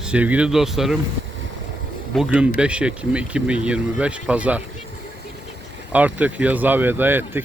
Sevgili dostlarım, bugün 5 Ekim 2025 Pazar. Artık yaza veda ettik.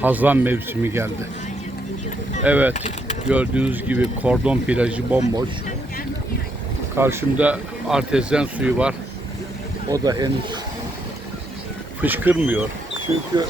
Hazan mevsimi geldi. Evet, gördüğünüz gibi kordon plajı bomboş. Karşımda artezyen suyu var. O da henüz fışkırmıyor. Çünkü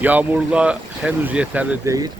yağmurla henüz yeterli değil.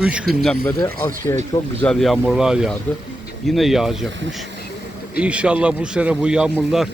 Üç günden beri Akya'ya çok güzel yağmurlar yağdı. Yine yağacakmış. İnşallah bu sene bu yağmurlar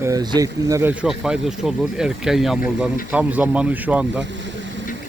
e, zeytinlere çok faydası olur. Erken yağmurların tam zamanı şu anda.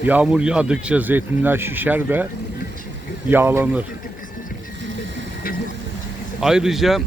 Yağmur yağdıkça zeytinler şişer ve yağlanır. Ayrıca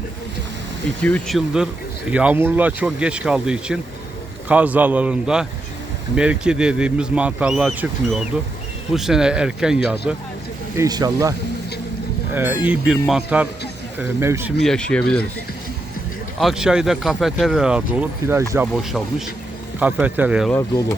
2-3 yıldır yağmurlar çok geç kaldığı için Kaz Dağları'nda merke dediğimiz mantarlar çıkmıyordu. Bu sene erken yağdı. İnşallah e, iyi bir mantar e, mevsimi yaşayabiliriz. Akçay'da kafeteryalar dolu, plajlar boşalmış. Kafeteryalar dolu.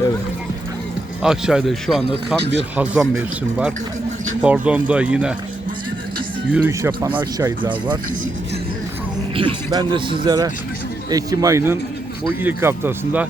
Evet. Akçay'da şu anda tam bir hazan mevsimi var. Kordonda yine yürüyüş yapan Akçaylılar var. Ben de sizlere Ekim ayının bu ilk haftasında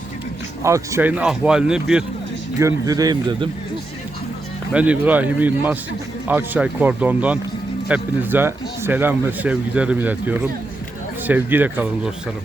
Akçay'ın ahvalini bir göndereyim dedim. Ben İbrahim Yılmaz Akçay Kordon'dan hepinize selam ve sevgilerimi iletiyorum. Sevgiyle kalın dostlarım.